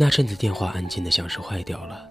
那阵子电话安静的像是坏掉了。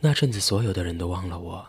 那阵子所有的人都忘了我。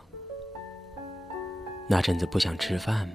那阵子不想吃饭，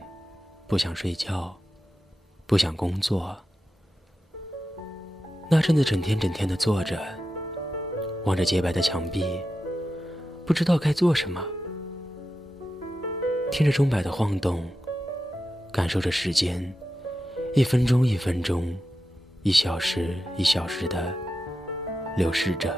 不想睡觉，不想工作。那阵子整天整天的坐着，望着洁白的墙壁，不知道该做什么。听着钟摆的晃动，感受着时间，一分钟一分钟。一小时一小时的流逝着，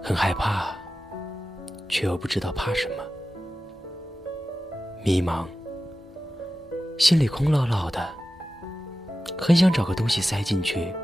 很害怕，却又不知道怕什么。迷茫，心里空落落的，很想找个东西塞进去，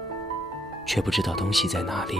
却不知道东西在哪里。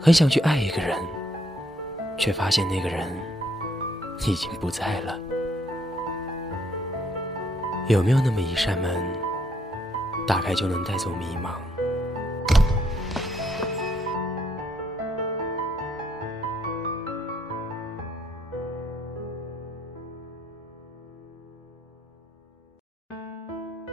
很想去爱一个人，却发现那个人已经不在了。有没有那么一扇门，打开就能带走迷茫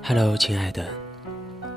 ？Hello，亲爱的，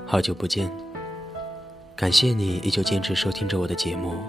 好久不见，感谢你依旧坚持收听着我的节目，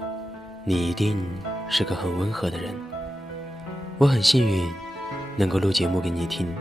你一定是个很温和的人。我很幸运，能够录节目给你听。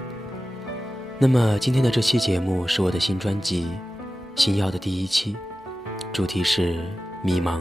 那么今天的这期节目是我的新专辑《星耀》的第一期，主题是迷茫。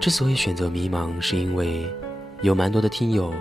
之所以选择迷茫，是因为有蛮多的听友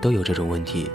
都有这种问题：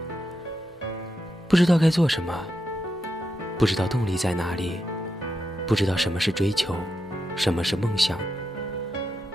不知道该做什么，不知道动力在哪里，不知道什么是追求，什么是梦想，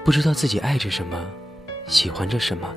不知道自己爱着什么，喜欢着什么。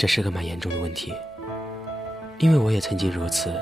这是个蛮严重的问题，因为我也曾经如此。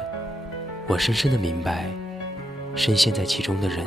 我深深的明白，深陷在其中的人，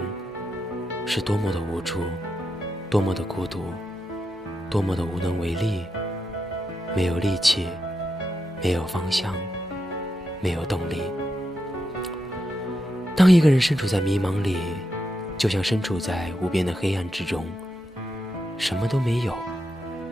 是多么的无助，多么的孤独，多么的无能为力，没有力气，没有方向，没有动力。当一个人身处在迷茫里，就像身处在无边的黑暗之中，什么都没有，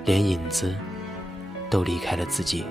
连影子。都离开了自己。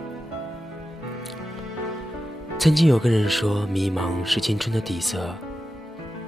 曾经有个人说，迷茫是青春的底色，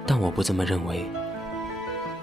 但我不这么认为。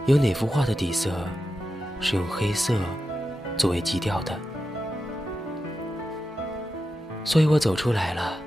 有哪幅画的底色是用黑色作为基调的？所以我走出来了，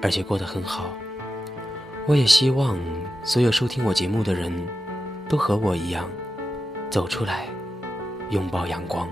而且过得很好。我也希望所有收听我节目的人都和我一样，走出来，拥抱阳光。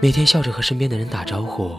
每天笑着和身边的人打招呼，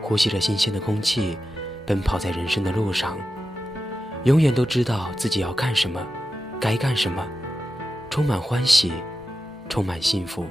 呼吸着新鲜的空气，奔跑在人生的路上，永远都知道自己要干什么，该干什么，充满欢喜，充满幸福。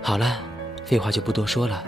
好了，废话就不多说了，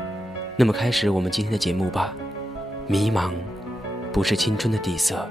那么开始我们今天的节目吧。迷茫，不是青春的底色，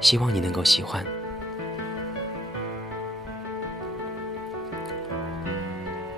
希望你能够喜欢。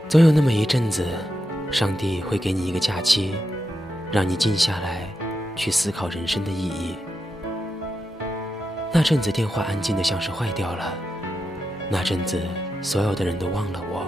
总有那么一阵子，上帝会给你一个假期，让你静下来，去思考人生的意义。那阵子电话安静的像是坏掉了，那阵子所有的人都忘了我，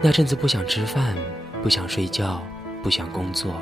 那阵子不想吃饭，不想睡觉，不想工作，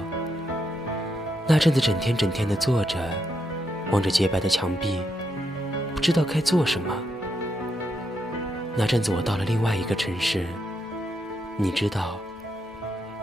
那阵子整天整天的坐着，望着洁白的墙壁，不知道该做什么。那阵子我到了另外一个城市。你知道，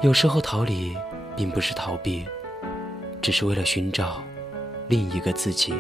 有时候逃离并不是逃避，只是为了寻找另一个自己，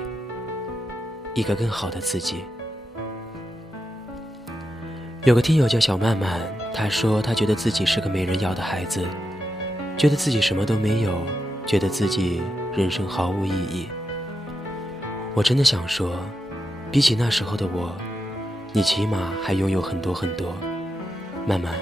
一个更好的自己。有个听友叫小曼曼，她说她觉得自己是个没人要的孩子，觉得自己什么都没有，觉得自己人生毫无意义。我真的想说，比起那时候的我，你起码还拥有很多很多，曼曼。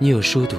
你有书读，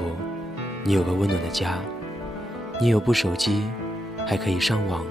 你有个温暖的家，你有部手机，还可以上网，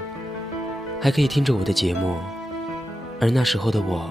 还可以听着我的节目。而那时候的我，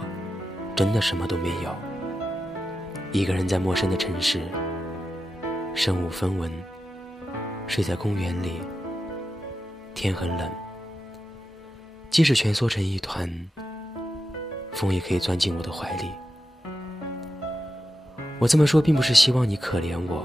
真的什么都没有。一个人在陌生的城市，身无分文，睡在公园里。天很冷，即使蜷缩成一团，风也可以钻进我的怀里。我这么说，并不是希望你可怜我，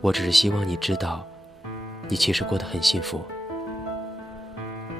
我只是希望你知道，你其实过得很幸福。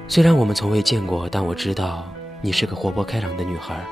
虽然我们从未见过，但我知道你是个活泼开朗的女孩，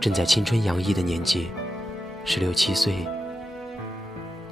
正在青春洋溢的年纪，十六七岁。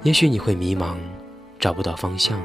也许你会迷茫，找不到方向。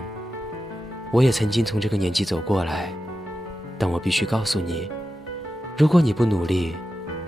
我也曾经从这个年纪走过来，但我必须告诉你，如果你不努力，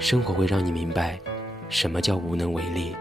生活会让你明白，什么叫无能为力。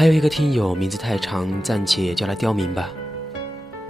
还有一个听友名字太长，暂且叫他刁民吧。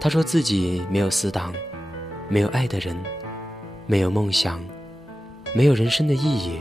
他说自己没有死党，没有爱的人，没有梦想，没有人生的意义，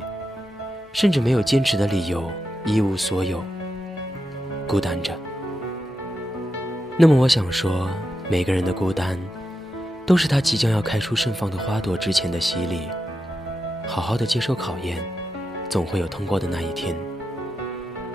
甚至没有坚持的理由，一无所有。孤单着。那么我想说，每个人的孤单，都是他即将要开出盛放的花朵之前的洗礼。好好的接受考验，总会有通过的那一天。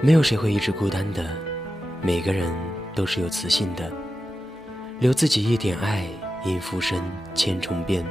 没有谁会一直孤单的，每个人都是有磁性的。留自己一点爱，因浮生千重变。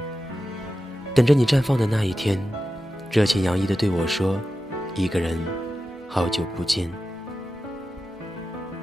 等着你绽放的那一天，热情洋溢的对我说：“一个人，好久不见。”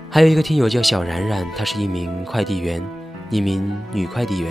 还有一个听友叫小冉冉，她是一名快递员，一名女快递员。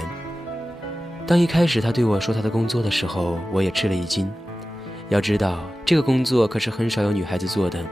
当一开始她对我说她的工作的时候，我也吃了一惊。要知道，这个工作可是很少有女孩子做的，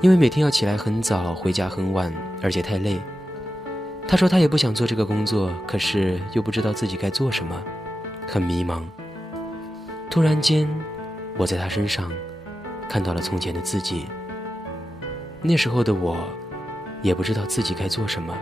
因为每天要起来很早，回家很晚，而且太累。他说他也不想做这个工作，可是又不知道自己该做什么，很迷茫。突然间，我在他身上看到了从前的自己。那时候的我。也不知道自己该做什么。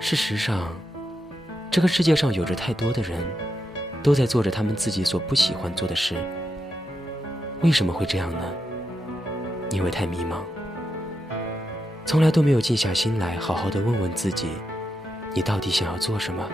事实上，这个世界上有着太多的人，都在做着他们自己所不喜欢做的事。为什么会这样呢？因为太迷茫，从来都没有静下心来，好好的问问自己，你到底想要做什么？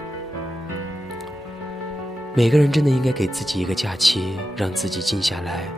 每个人真的应该给自己一个假期，让自己静下来，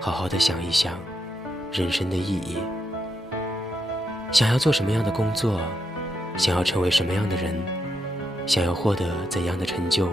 好好的想一想人生的意义。想要做什么样的工作，想要成为什么样的人，想要获得怎样的成就，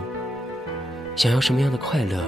想要什么样的快乐，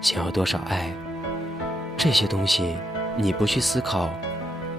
想要多少爱，这些东西你不去思考，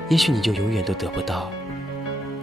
也许你就永远都得不到。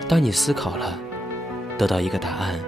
当你思考了，得到一个答案，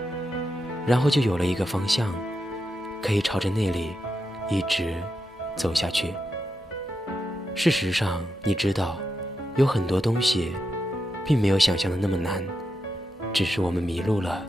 然后就有了一个方向，可以朝着那里一直走下去。事实上，你知道，有很多东西。并没有想象的那么难，只是我们迷路了。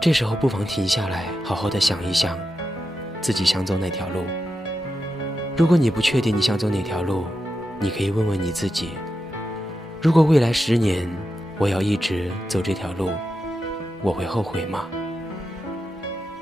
这时候不妨停下来，好好的想一想，自己想走哪条路。如果你不确定你想走哪条路，你可以问问你自己：如果未来十年我要一直走这条路，我会后悔吗？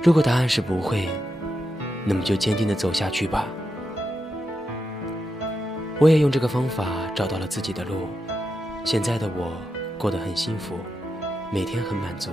如果答案是不会，那么就坚定的走下去吧。我也用这个方法找到了自己的路。现在的我过得很幸福，每天很满足。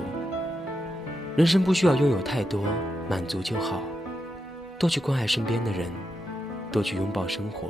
人生不需要拥有太多，满足就好。多去关爱身边的人，多去拥抱生活。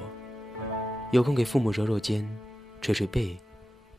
有空给父母揉揉肩，捶捶背，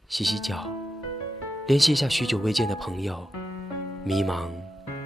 洗洗脚，联系一下许久未见的朋友。迷茫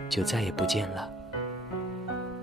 就再也不见了。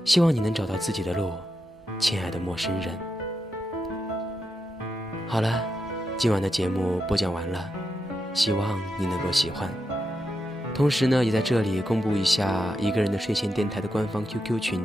希望你能找到自己的路，亲爱的陌生人。好了。今晚的节目播讲完了，希望你能够喜欢。同时呢，也在这里公布一下一个人的睡前电台的官方 QQ 群：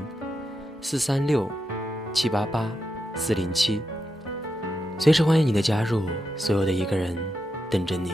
四三六七八八四零七，随时欢迎你的加入。所有的一个人等着你。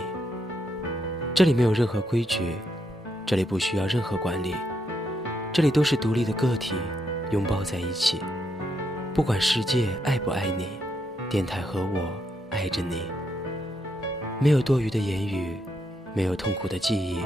这里没有任何规矩，这里不需要任何管理，这里都是独立的个体拥抱在一起。不管世界爱不爱你，电台和我。爱着你，没有多余的言语，没有痛苦的记忆，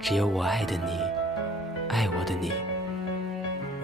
只有我爱的你，爱我的你。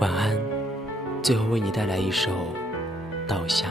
晚安，最后为你带来一首《稻香》。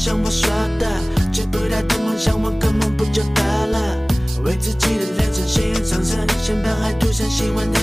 像我说的，追不到的梦想，我根本不就得了？为自己的人生鲜艳上升，先把爱涂上喜欢的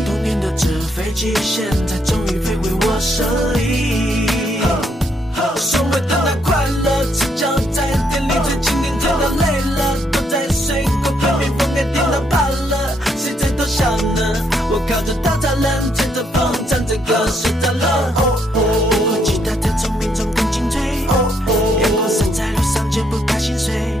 着稻草人，吹着风，唱着歌，睡着了。不过其他的聪明总更精粹，阳光洒在路上就不怕心碎，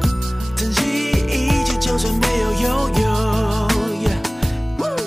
珍惜一切，就算没有拥有。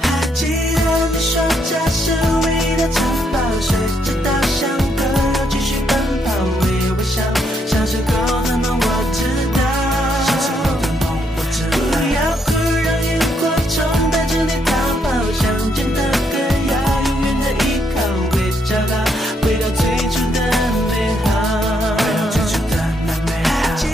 还记得你说这是唯一的城堡，随着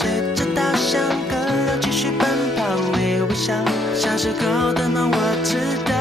随着稻香河流继续奔跑，微微笑，小时候的梦我知道。